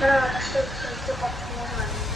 Ben arkadaşlar bir patlama vermeyeceğiz. Oha.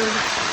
episode.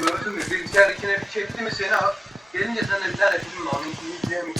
Gördün mü? Bilgisayar içine bir çekti mi seni al. Gelince sen de bir tane film al. İkimiz.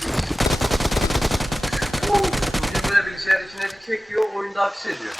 Çocuk böyle bilgisayar içine bir çekiyor, oyunda hapis ediyor.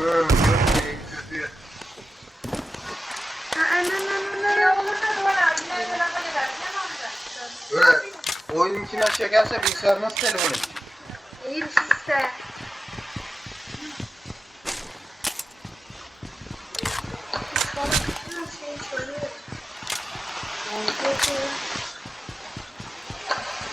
Böyle götürüyor. Böyle oyunun içine çekerse bilgisayar nasıl telefon edecek? İyi bir şey işte.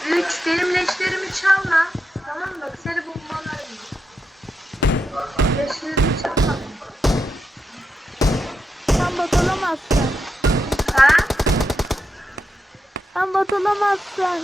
Üç, benim leşlerimi çalma. Tamam mı? Bak seni bombalarım. Leşlerimi çalma. Sen bot olamazsın. Ha? Sen bot olamazsın.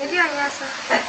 Ne diyorsun ya sen?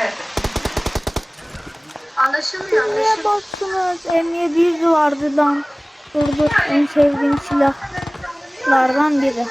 Anlaşılmıyor, Siz niye anlaşılmıyor. botsunuz? M700 vardı lan. Dur. En sevdiğim silahlardan biri.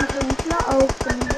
En sevdiğim silah avuk benim.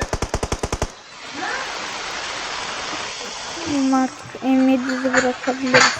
Şimdi artık M700'ü bırakabiliriz.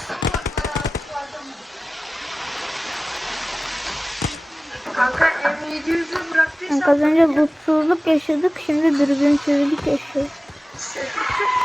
Kanka M700'ü bıraktıysan... Az önce mutsuzluk yaşadık. Şimdi dürbünsüzlük yaşıyoruz.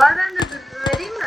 Var bende dürbün vereyim mi?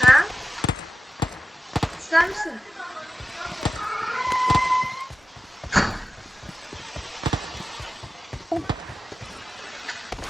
Ha? İster misin?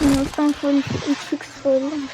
Yunus'tan full 3x oldum.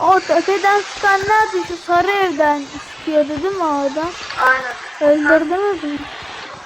O tepeden sıkan nerede? Şu sarı evden sıkıyordu değil mi o adam? Aynen. Öldürdünüz mü?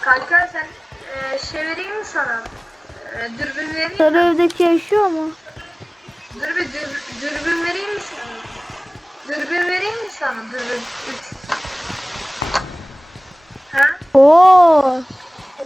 Kanka sen e, şey vereyim mi sana? E, dürbün vereyim Sarı mi? evdeki yaşıyor mu? Dur bir dür, dürbün vereyim mi sana? Dürbün vereyim mi sana? Dürbün. Ha? Oo.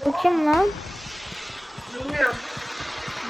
Bu kim lan? Bilmiyorum.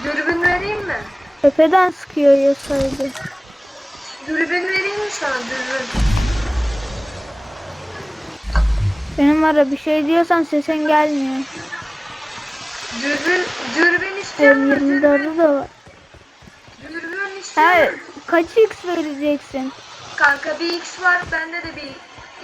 Dürbün vereyim mi? Tepeden sıkıyor yasaydı. Dürbün vereyim mi sana? Dürbün. Benim var ya bir şey diyorsan sesin gelmiyor. Dürbün, dürbün istiyor musun? Dürbün, M24'ü de var. dürbün istiyor Ha, musun? kaç x vereceksin? Kanka bir X var, bende de bir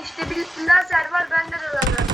işte bir lazer var, bende de lazer var.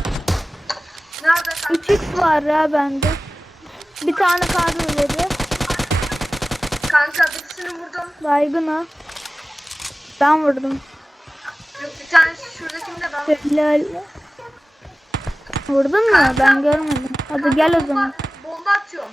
Nerede kanka? 3x var ya bende. Bir tane kadro dedi. Kanka birisini vurdum. Baygın o. Ben vurdum. Yok bir tanesi şuradakini de ben vurdum. Helal. Vurdun mu? Ben görmedim. Hadi gel o zaman. Bomba atıyorum.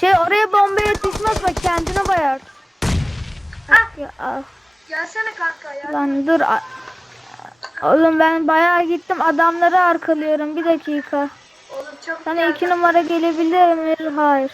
Şey oraya bomba yetişmez bak kendine bayar. Ha, Ya, ah, gelsene kanka ya. lan dur. Oğlum ben bayağı gittim adamları arkalıyorum bir dakika. Oğlum çabuk Sana iki numara gelebilir mi? Hayır.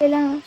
Gelemez.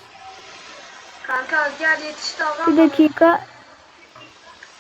Kanka gel yetiş davran. Bir dakika.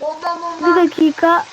Bomba bomba. Bir dakika.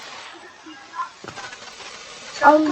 Ol.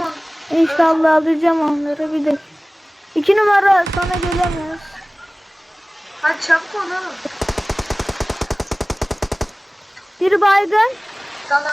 İnşallah alacağım onları bir dakika. İki numara sana gelemez. Hadi çabuk ol oğlum. Bir baygın. Tamam.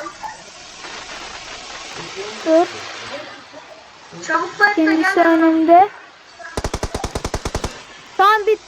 Dur. Çabuk bekle Kendisi önümde.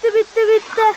Bitti bitti bitti.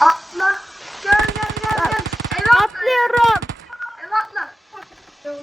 Atla. Gel gel gel gel. Eve atla. Atlıyorum. Eve atla.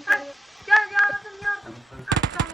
Hadi, gel yardım yardım. Hadi, tamam.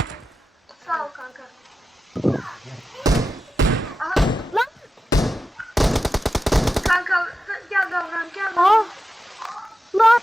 Sağ ol kanka. Aha Lan. kanka gel davran gel. Ah. Lan.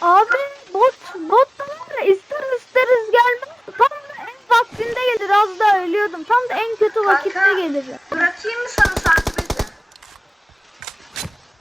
Abi bot bot da var ya, ister isteriz gelmez. Tam da en vaktinde gelir. Az daha ölüyordum. Tam da en kötü vakitte Kanka. gelir. Bırakayım mı sana bezi?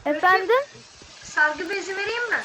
Efendim? Sargı bezi vereyim mi?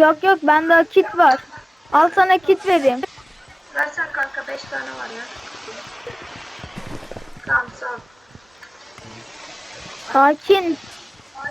Yok yok bende kit var. Al sana kit vereyim. Versen kanka 5 tane var ya. Tamam ol. Sakin.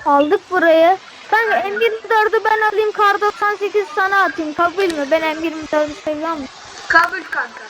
Aldık burayı. Kanka M24'ü ben alayım kar 98 sana atayım. Kabul mü? Ben M24'ü seviyorum. Kabul kanka.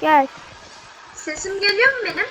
Gel. Sesim geliyor mu benim?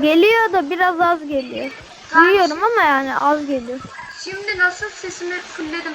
Geliyor da biraz az geliyor. Duyuyorum ama yani az geliyor. Şimdi nasıl sesimi fullledim.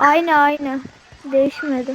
Aynı aynı. Değişmedi.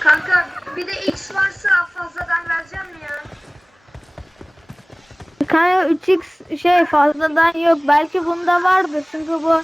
Kanka bir de X varsa fazladan vereceğim ya? Kanka 3x şey fazladan yok. Belki bunda vardır. Çünkü bu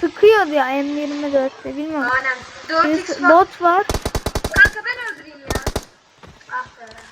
sıkıyordu ya M24'te. Bilmiyorum. Aynen. Birisi- 4X var. Bot var. Kanka ben öldüreyim ya. Ah be.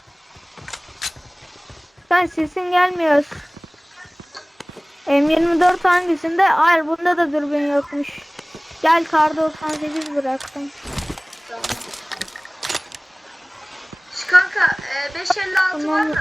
Sen sesin gelmiyor. M24 hangisinde? Hayır bunda da dürbün yokmuş. Gel kar 98 bıraktım. Tamam. Şu kanka e, 556 var mı?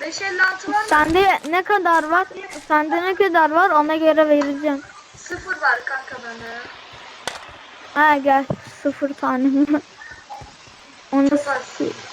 556 var mı? Sende ne kadar var? Sende ne kadar var ona göre vereceğim. Sıfır var kanka bende. Ha gel sıfır tane. Onu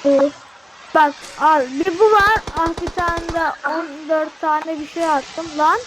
bu. Bak al bir bu var. Ah bir tane de 14 tane bir şey attım lan.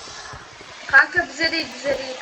Kanka bize değil bize değil.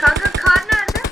Kanka kar nerede?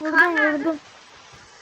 Vurdum vurdum.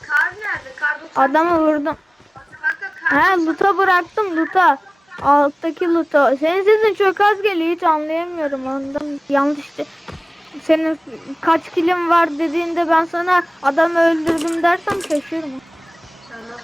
Kar nerede? Kar 90. Adamı vurdum. Kanka kar 90. luta bıraktım luta. Alttaki luta. Senin sesin çok az geliyor hiç anlayamıyorum ondan. Yanlış senin kaç kilim var dediğinde ben sana adamı öldürdüm dersem şaşırma. Tamam.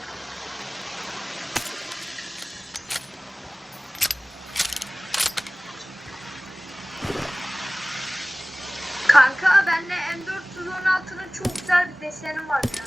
Kanka bende M416'nın çok deseni var ya.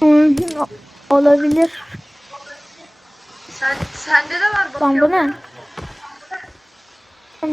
Hı, olabilir. Sen sende de var Lan bu bakıyorum. ne?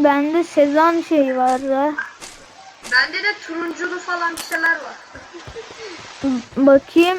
Bende sezon şeyi var ya. Bende de turunculu falan bir şeyler var. Bakayım.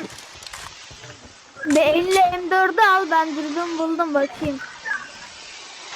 Bir 50 M4'ü al ben dürbün buldum bakayım.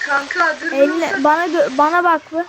Kanka dur 50 bana bana bak be.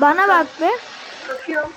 Bana bak be. bakıyorum.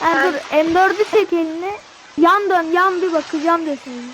Ha, dur M4'ü çek eline. Yan dön yan bir bakacağım desin.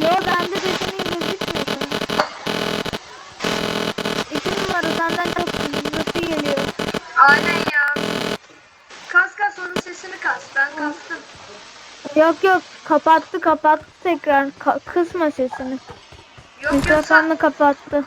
Yo bende de senin gözükmüyor. İki numara senden çok hızlısı geliyor. Aynen ya. Kas kas onun sesini kas. Ben kastım. Yok yok kapattı kapattı tekrar Ka- kısma sesini. Yok Mikrofonunu kapattı.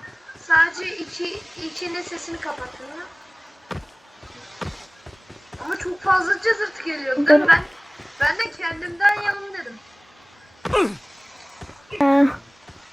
sadece iki ikinin sesini kapattın mı? Ama çok fazla cızırtı geliyor. Ben- Ben ben, de kendimden yanım dedim. Ee,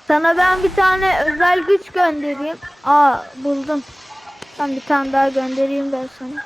sana ben bir tane özel güç göndereyim. Aa buldum. Ben bir tane daha göndereyim ben sana.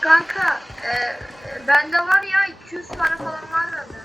Kanka e, bende var ya 200 tane falan var bende.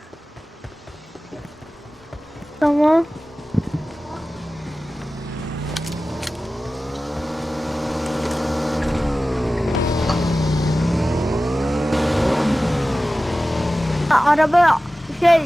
Tamam. Araba şey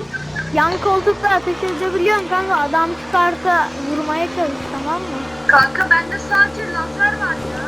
yan koltukta ateş edebiliyorsun kanka adam çıkarsa vurmaya çalış tamam mı? Kanka bende sadece lazer var ya.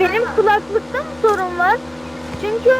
benim kulaklıkta mı sorun var? Çünkü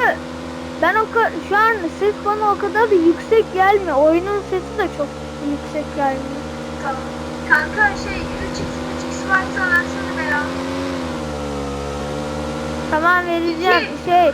ben o şu an ses bana o kadar da yüksek gelmiyor. Oyunun sesi de çok yüksek gelmiyor. Tamam. Kanka şey 3x 3x varsa versene be ya. Tamam vereceğim. Şey,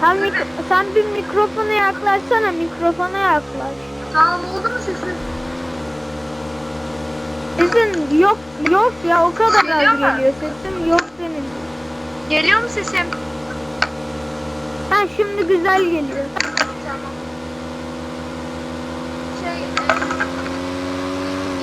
sen, mik- sen bir mikrofona yaklaşsana. Mikrofona yaklaş. Tamam oldu mu sesin? Sesin yok yok ya o kadar Geliyor az mu? geliyor. Sesin yok senin. Geliyor mu sesim? Ha şimdi güzel geliyor. Tamam. Şey, e,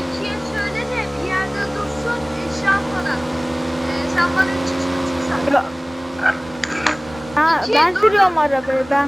ikiye söyle de bir yerde dursun, e, şey yapmadan. E, sen bana üç al. Ha İki, ben dur, sürüyorum arabayı ben.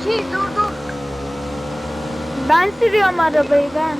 İki, dur dur. Ben sürüyorum arabayı ben.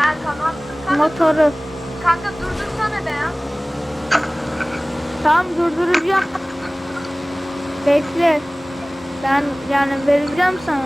Ha tamam. Kanka, Motoru. kanka durdursana be ya. Tamam durduracağım. Bekle. Ben yani vereceğim sana.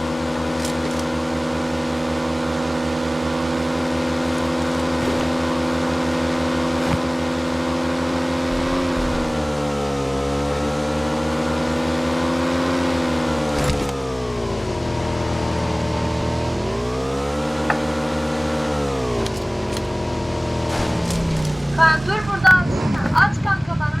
Kanka dur burada aç. Aç kanka bana.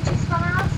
Üç x bana aç.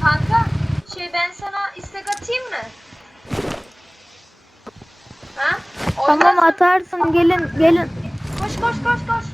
Kanka şey ben sana istek atayım mı? Ha? Ondan Atarsın gelin gelin. Koş koş koş koş.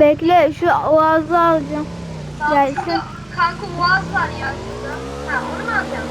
Bekle şu oğazı alacağım. Tamam, Gelsin. şurada Kanka Boğaz var ya şurada. Ha onu mu alacağım?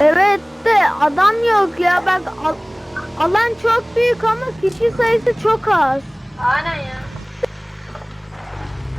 Evet de adam yok ya bak al- alan çok büyük ama kişi sayısı çok az. Aynen ya.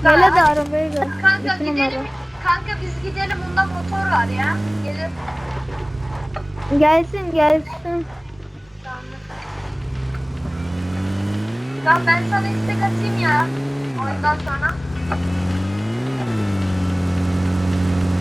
Gel hadi hadi. arabaya gel. Kanka İki gidelim. numara. Kanka biz gidelim bunda motor var ya. Gelir. Gelsin gelsin. Tamam ben sana istek atayım ya. Ondan sonra.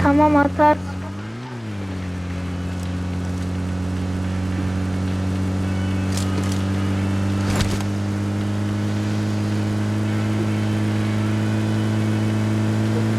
Tamam atar.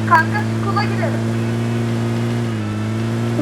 Kanka skula gidelim.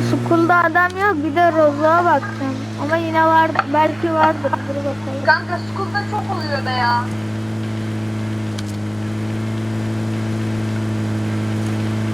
School'da adam yok bir de Roza'ya bakacağım. Ama yine var belki vardır. Dur bakalım. Kanka skulda çok oluyor be ya.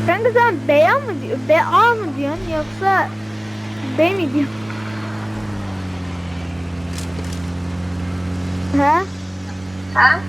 Kanka sen BA mı diyor? BA mı diyorsun yoksa B mi diyorsun? He? Ha?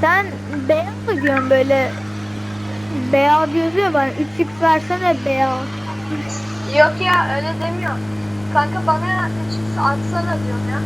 Sen BA mı diyorsun böyle? BA diyorsun ya ben 3x versene BA. Yok ya öyle demiyor. Kanka bana 3x atsana diyorum ya.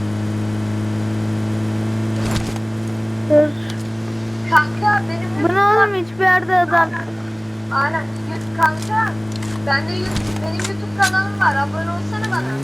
Dur. Kanka benim Bu ne oğlum hiçbir yerde adam. Aynen. Y- Kanka bende y- benim YouTube kanalım var. Abone olsana bana.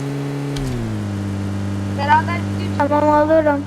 Beraber çek- Tamam alırım.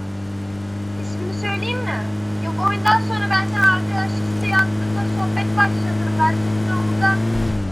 İsmini söyleyeyim mi? Yok oyundan sonra ben sana arkadaşlık isteği attığımda sohbet başlatırım. Ben senin orada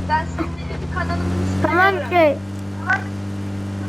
ben senin kanalımın ismini Tamam şey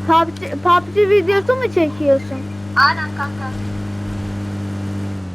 PUBG, PUBG videosu mu çekiyorsun? Aynen kanka.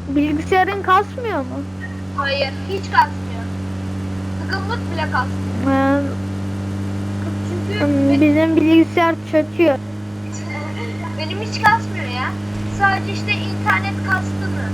Bilgisayarın kasmıyor mu? Hayır hiç kasmıyor. Sıkımlık bile kasmıyor. Ee, Çünkü bizim bilgisayar çöküyor. benim hiç kasmıyor ya. Sadece işte internet kastı mı?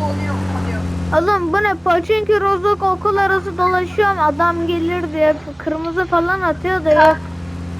Donuyor kalıyor. Oğlum bu ne? Çünkü Rozok okul arası dolaşıyorum. Adam gelir diye kırmızı falan atıyor da yok.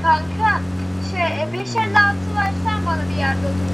Kanka şey e, 556 versen bana bir yerde otur.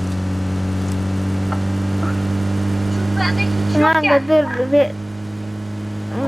Çünkü bende hiç yok yani. dur. Ve,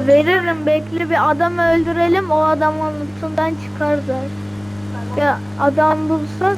veririm bekle bir adam öldürelim o adam altından çıkar zaten. Ya adam bulsak.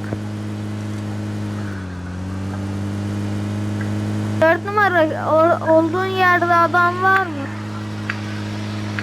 Dört numara o- olduğun yerde adam var mı?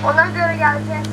Ona göre geleceğiz.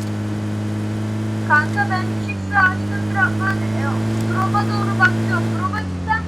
Kanka ben 3x'i açtım drop'tan e, drop'a doğru bakıyorum. Drop'a gitsem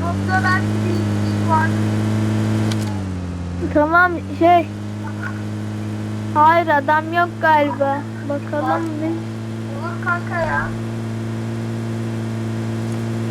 drop'ta belki bir kişi var. Tamam şey. Hayır adam yok galiba. Bakalım bir. Olur kanka ya.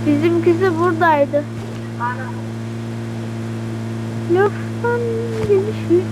Bizimkisi buradaydı. Aynen. Lütfen gelişi.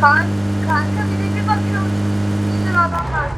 Kan, kanka bir de bir bakıyorum. Bir sürü adam var.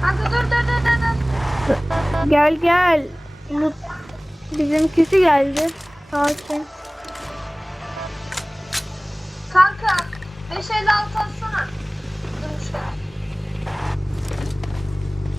Kanka dur dur dur dur. dur. Gel gel. Lut. Bizimkisi geldi. Sakin. Kanka 556 atsana. Durmuşlar.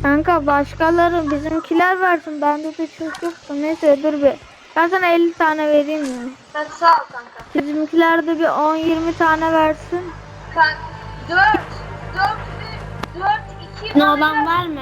Kanka başkaları bizimkiler versin. Bende de çok yoktu. Neyse dur bir. Ben sana 50 tane vereyim ya. Ben sağ ol kanka. Bizimkiler de bir 10-20 tane versin. Kanka 4 4 4 2 Ne olan var mı?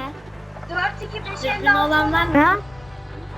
4 2 5 Dürbün 56 olan var mı?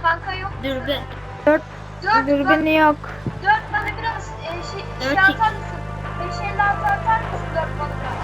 Kanka yok. Dürbün. 4 4 dürbünü yok. 4 bana biraz e, şey, şey Dört atar iki. mısın? 556 atar mısın 4 bana biraz?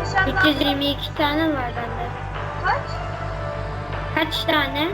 556 322 tane var bende. kaç? Kaç tane?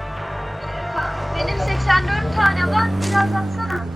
Benim 84 tane var. Biraz atsana.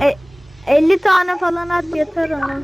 E, 50 tane falan at yeter ona.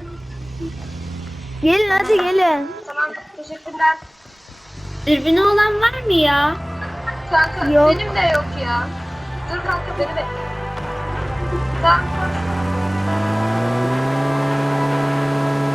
Gelin hadi gelin. Tamam teşekkürler. Dürbünü olan var mı ya? Kanka Yok. benim de yok ya. Dur kanka beni bekle. Koş.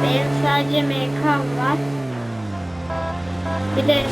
Benim sadece MK var. Bir de.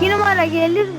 2 numara gelir mi?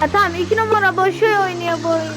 Ha tamam 2 numara boşu oynuyor bu oyunu.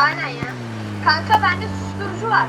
Aynen ya. Kanka bende susturucu var.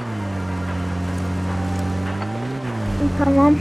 Tamam.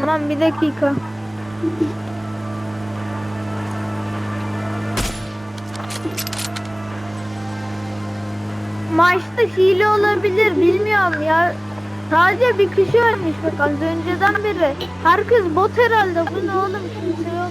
Tamam bir dakika. Maçta hile olabilir bilmiyorum ya. Sadece bir kişi ölmüş bak az önceden beri. Herkes bot herhalde bu ne oğlum kimse yok.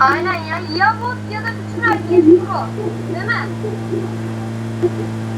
Aynen ya. Ya bot ya da bütün herkes pro. Değil mi?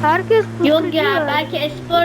Herkes Yok pusucu. ya belki espor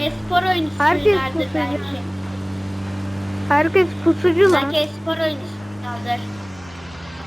espor Herkes oyuncusulardır pusucu. belki. Herkes pusucu lan. Belki espor oyuncusulardır.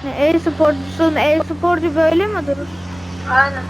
Ne, E-sporcusun, e-sporcu böyle mi durur? Aynen.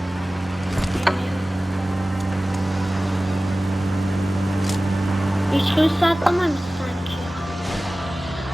Hiç kimse atlamamış sanki.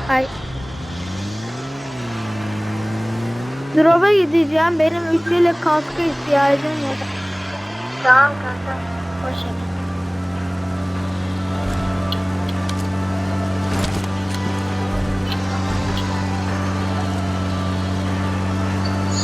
Ay. Drop'a gideceğim. Benim 3 yıllık kaska ihtiyacım var. Tamam kanka. Boş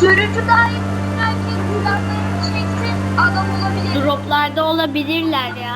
dahil bütün herkes silahlarını çeksin. Adam olabilir. Droplarda olabilirler ya.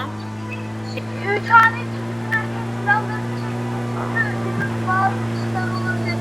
Üç tane bütün herkes silahlarını çeksin. Bazı kişiler olabilir.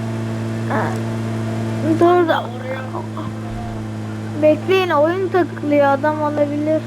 Ha. Dur da bekleyin oyun takılıyor adam olabilir.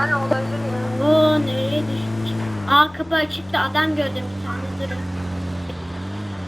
Aynen olabilir ya. Oo nereye düşmüş? Aa kapı açıktı adam gördüm bir tane durun.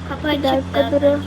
Kapı Bir dakika açıktı. durun.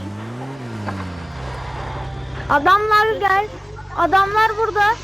Adamlar gel. Adamlar burada.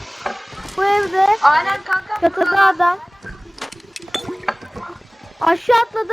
Bu evde. Aynen kanka. Çatıda adam. Aşağı atladı.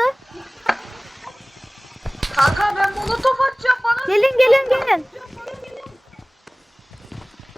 Kanka ben molotof atacağım bana. Gelin gelin gelin.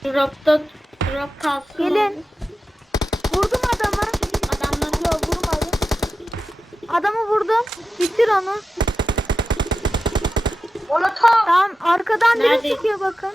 Dropta drop kalsın. Gelin. Vurdum adamı. Adamlar Yok vurmadım. Adamı vurdum. Bitir onu. Molotof. Tamam arkadan biri Nerede? sıkıyor bakın.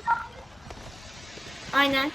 Aynen.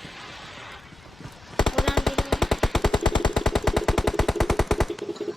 Oradan geliyor.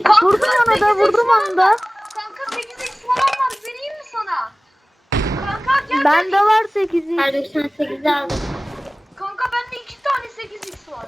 Kanka, Vurdum ben onu da 8x vurdum falan onu da. Kanka 8x falan var. Vereyim mi sana? Kanka gel. Bende gel. var 8 Her 98'i aldım. Kanka bende iki tane 8x var.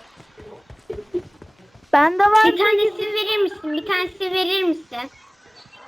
Bende var Bir tanesini verir misin? Bir tanesi verir misin?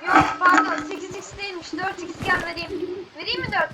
Yok pardon 8x değilmiş 4x gel vereyim. Vereyim mi 4x?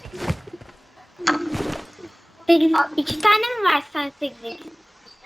8, iki tane mi versen 8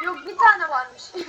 Yok bir tane varmış.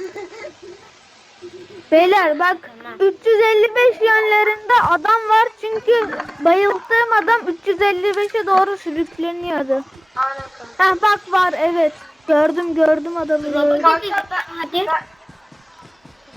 Beyler bak Tamam. 355 yönlerinde adam var çünkü bayıldığım adam 355'e doğru sürükleniyordu. Aynen kanka. Heh bak var evet. Gördüm gördüm adamı. gördüm. Kanka ben... Hadi. ben-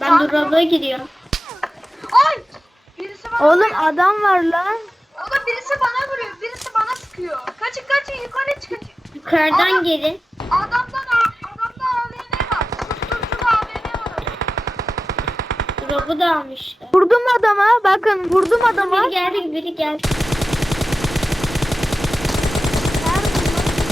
Ben drop'a gidiyorum. Ay! Birisi bana Oğlum vuruyor. adam var lan. Oğlum birisi bana vuruyor. Birisi bana sıkıyor. Kaçın kaçın yukarı çıkın. Yukarıdan Ama- gelin. Adamdan A- adamda AVM var. Susturuculu AVM var. Drop'u da almışlar. Vurdum adama. Bakın vurdum adama. Biri geldi, biri geldi.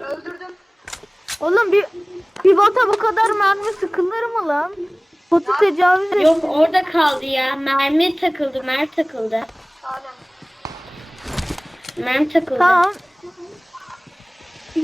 Öldürdüm. Oğlum bir bir bota bu kadar mermi sıkılır mı lan? Botu tecavüz et. Yok orada kaldı ya. Mermi takıldı, mermi takıldı. Aynen. Mermi takıldı. Tamam.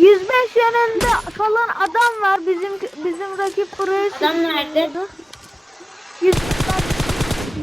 105 yönünde falan adam var bizim bizim rakip buraya Adam nerede? 100,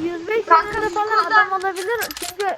105 Kanka, yönünde falan yukarıda. adam olabilir çünkü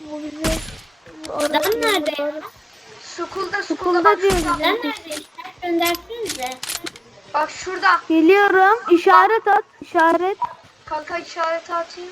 bu bize Adam nerede? Sukulda sukulda şurada. Adam nerede? İşaret göndersinize. Bak şurada. Geliyorum. İşaret at. işaret. Kanka işareti atayım.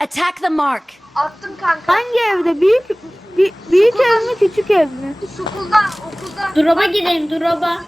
Attack the mark. Attım kanka. Hangi evde? Büyük bi- büyük ev mi küçük ev mi? Sukulda okulda. Drop'a gidelim, drop'a.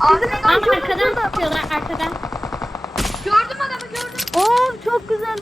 Arkadan Ama arkadan tutuyorlar, arkadan. gördüm adamı gördüm. Oo çok güzel.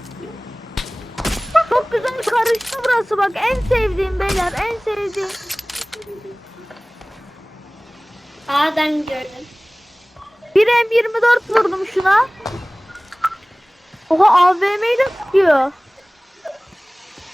Çok güzel karıştı burası bak. En sevdiğim beyler. En sevdiğim. A'dan gördüm. Bir M24 vurdum şuna. Oha AVM'yi de tutuyor.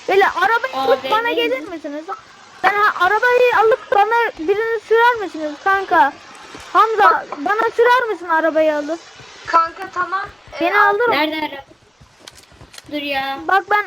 Böyle arabayı alıp bana gelir misiniz? Ben ha, arabayı alıp bana birini sürer misiniz kanka? Hamza bana sürer misin arabayı alıp? Kanka tamam. Ee, Beni alır mı? Nerede araba? Dur ya. Bak ben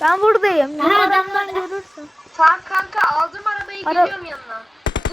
ben buradayım. Numaramdan adamlar- görürsün. Tamam kanka aldım arabayı Ara- geliyorum yanına.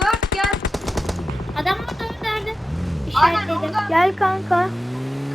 Dört gel. Adam orada nerede? Aynen İşaretledim. Gel kanka.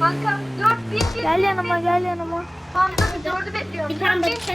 Kanka. Gel yanıma gel yanıma. Dur dördü bekliyorum. Bir tane bakış.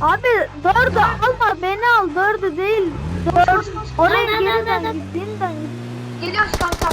Abi dördü alma beni al dördü değil. Dört. Oraya Lan, lan, geri lan, dön lan. gittiğin dön. Geliyoruz kanka.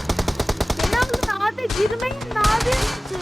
Beni alın abi girmeyin ne yapıyorsun?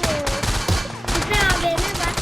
Bir tane AVM var.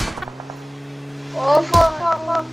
Of of of.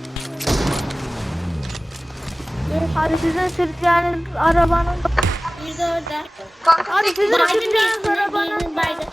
Hadi sizin süreceğiniz arabanın. De orada. Kanka Abi sizin birisine, arabanın. baydı.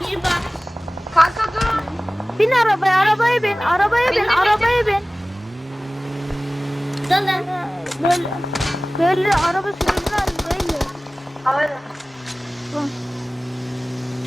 Bir bak. Kanka dur. Bin arabaya arabaya bin arabaya bin Bindim, arabaya bin. Dalın. Böyle böyle araba sürülmez böyle. Aynen.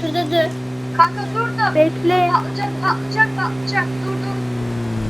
Şurada dur. Kanka dur da. Bekleyin. Patlayacak patlayacak patlayacak. Dur dur.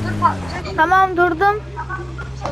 Dur patlayacak. Tamam durdum.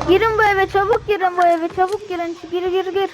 Girin bu eve çabuk girin bu eve çabuk girin. Gir gir gir.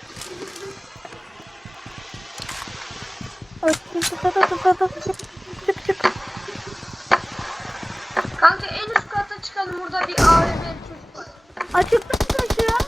Kanka en üst kata çıkalım burada bir AVM çocuk var. Açıkta mı taşıyor?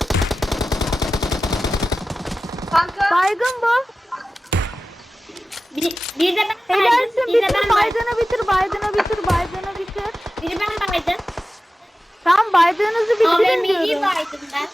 Kanka Baygın bu. Bir, bir de ben baydım. Helalsin Bir de bitir ben baydım. baydığını bitir baydığını bitir baydığını bitir. Biri ben baydım. Tamam baydığınızı bitirin AVM'liyi diyorum. baydım ben.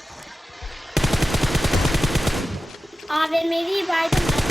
AVM'liyi baydım ben.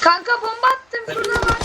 kanka bomba attım şurada bak.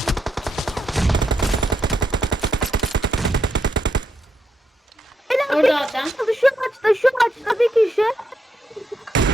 Helal Orada bir- adam. Şu açta şu açta bir kişi.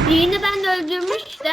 Birini ben de öldürmüştüm. İşte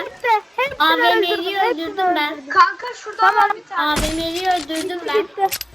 hepsini AVM'liyi öldürdüm, hepsini öldürdüm ben. öldürdüm. Kanka şurada Tamam. var bir tane. Öldürdüm ben.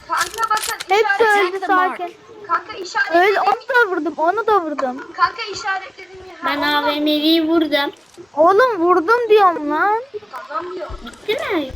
Kanka bakın Hepsi işaret. öldü sakin. Kanka Öyle işaretlediğim. onu da vurdum onu da vurdum. Kanka işaretlediğim yer. Ben AVM'liyi vurdum. Oğlum vurdum diyorum lan. Kazanmıyor. Bitti mi?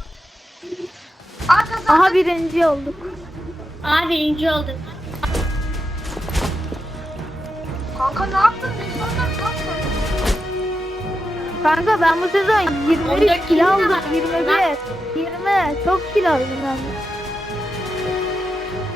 Aa kazandık. Aha birinci olduk. Aa birinci oldum. Kanka ne yaptın? Biz sonra ne yaptın? Kanka ben bu sezon 23 14 kilo aldım. var. 21. 20. Çok kilo aldım ben.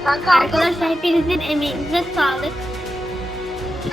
Kanka Arkadaşlar hepinizin emeğinize sağlık.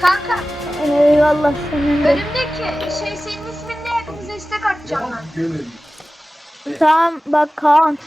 Kanka Eyvallah senin de. önümdeki şey senin isminle hepimize istek atacağım ben. Tamam bak Kaan.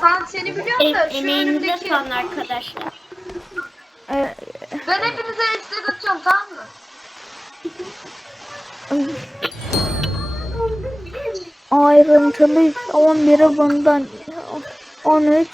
Kaan seni biliyorum E, da şu emeğinize önümdeki sağlık arkadaşlar. Ee, ben hepinize istek atacağım tamam mı? ayrıntılı 11'i bundan 13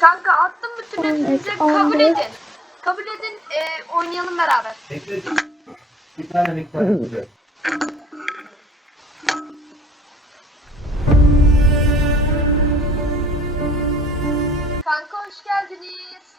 Kanka attım bütün hepinize kabul edin. Kabul edin e, oynayalım beraber. Bir tane miktar. Kanka hoş geldiniz.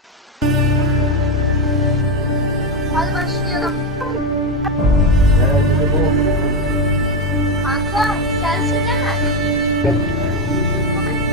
Hadi başlayalım.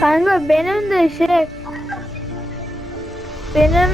Kanka benim de şey benim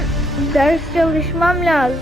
ders çalışmam lazım.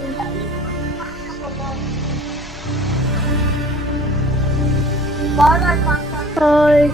Ver kanka. Ay.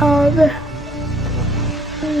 Abi.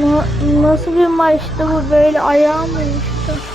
Na- nasıl bir maçtı bu böyle ayağım uyuştu.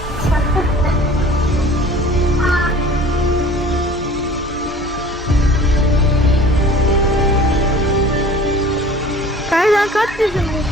Kanka sen kaç yaşındasın?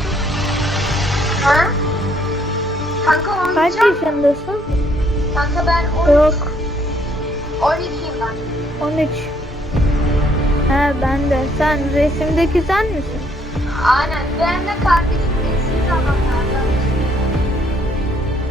Ha? Kanka Kaç oynayacağım. yaşındasın? Kanka ben 13. Yok 12'yim ben. 13. He ben de. Sen resimdeki sen misin? Aynen. Ben de kardeşim eski zamanlarda.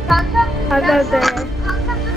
Kanka ben Aga sana, be. kanka dur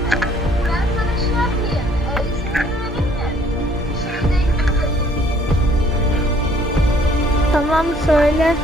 Tamam söyle.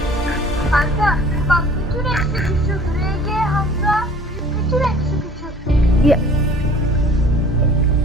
Kanka bak bütün hepsi küçük. RG Hamza bütün hepsi küçük. Ya.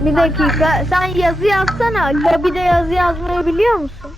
Bir dakika. Sen yazı yazsana. Ya bir de yazı yazmayı biliyor musun?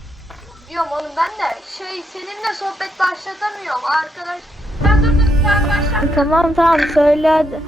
Diyorum oğlum ben de şey seninle sohbet başlatamıyorum arkadaş. Ben dur dur sen başlat. Tamam tamam söyle hadi.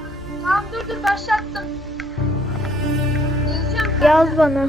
Tamam dur dur başlattım. Yaz bana.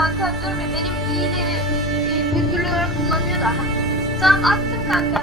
Kanka dur bir benim iyileri e, virgülleri kullanıyor da. Tamam attım kanka.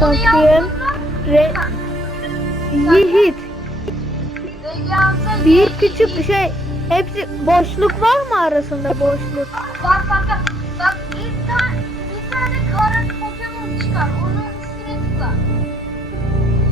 Onu Bakayım. Re Yiğit. RG Hamza Büyük küçük şey hepsi boşluk var mı arasında boşluk? Var kanka. Bak bir tane bir tane kara Pokemon çıkar. Onun üstüne tıkla.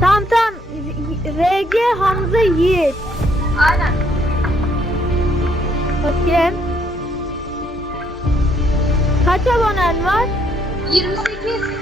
Tamam tamam. RG Hamza Yiğit. Aynen. Bakayım. Kaç abonen var? 28.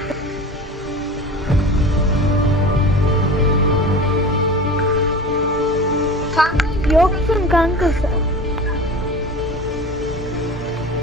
Kanka Yoksun kanka sen.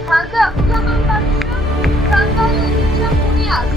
Kanka zaman bak şu sandalye gideceğim bunu yaz.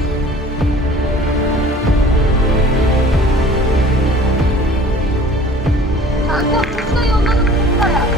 Kanka burada yolladım burada yaz.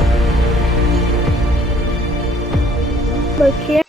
Bakayım.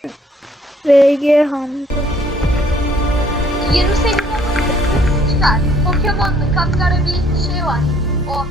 RG Hamza. 28 çıkar. Pokemon'lu kapkara bir şey var. O.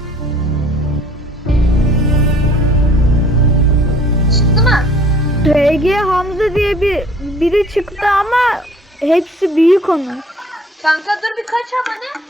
Çıktı mı? RG Hamza diye bir biri çıktı ama hepsi büyük onun. Kanka dur bir kaç abone?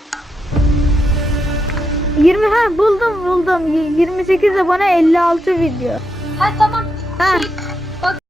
20 ha buldum buldum. Y- 28 abone 56 video. Ha tamam. Ha. Şey,